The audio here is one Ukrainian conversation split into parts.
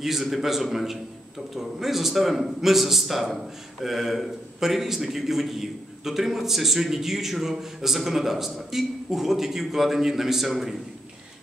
їздити без обмежень. Тобто ми заставимо, ми заставимо е, перевізників і водіїв дотримуватися сьогодні діючого законодавства і угод, які вкладені на місцевому рівні.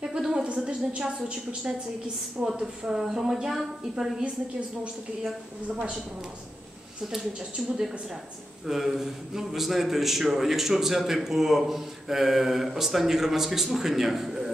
Як ви думаєте, за тиждень часу чи почнеться якийсь спротив е, громадян і перевізників знову ж таки, як за ваші прогнози? За тиждень часу? Чи буде якась реакція? Е, Ну, ви знаєте, що якщо взяти по е, останніх громадських слуханнях, е,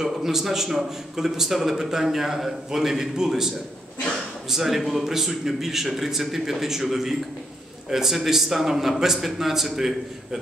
то однозначно, коли поставили питання, е, вони відбулися. В залі було присутньо більше 35 чоловік. Е, Це десь станом на без 15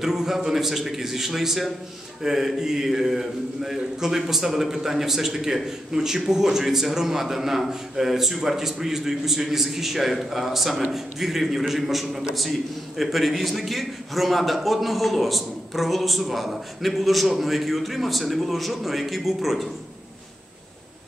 друга, вони все ж таки зійшлися. Е, І е, коли поставили питання, все ж таки, ну чи погоджується громада на е, цю вартість проїзду, яку сьогодні захищають, а саме 2 гривні в режимі маршрутного таксі е, перевізники, громада одноголосно проголосувала. Не було жодного, який утримався, не було жодного, який був проти.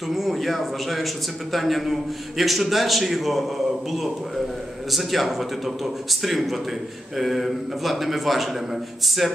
Тому я вважаю, що це питання, ну, якщо далі його е, було б е, затягувати, тобто стримувати е, владними важелями, це б,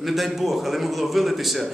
не дай Бог, але могло вилитися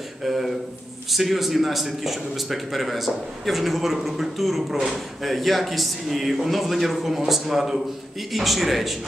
в серйозні наслідки щодо безпеки перевезень. Я вже не говорю про культуру, про якість і оновлення рухомого складу і інші речі.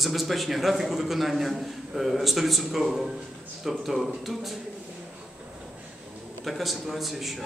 Забезпечення графіку виконання е, 100%. Тобто тут така ситуація, що.